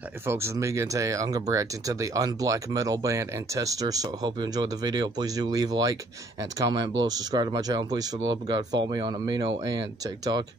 Hey folks, it's me again today. I'm going to be reacting the Unblack Metal Band Antestor, so I hope you enjoyed the video. Please do leave a like and comment below. Subscribe to my channel. Please, for the love of God, follow me on Amino and TikTok.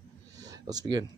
Let's begin.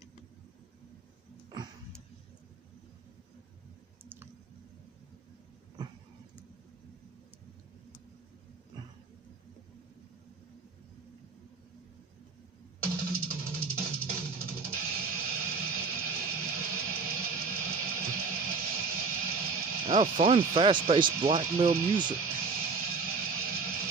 Oh, fun, fast-paced black metal music.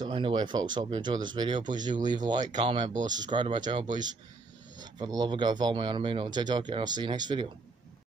So anyway, folks, hope you enjoyed this video. Please do leave a like, comment below, subscribe to my channel, please. For the love of God, follow me on Amino and TikTok, and I'll see you next video.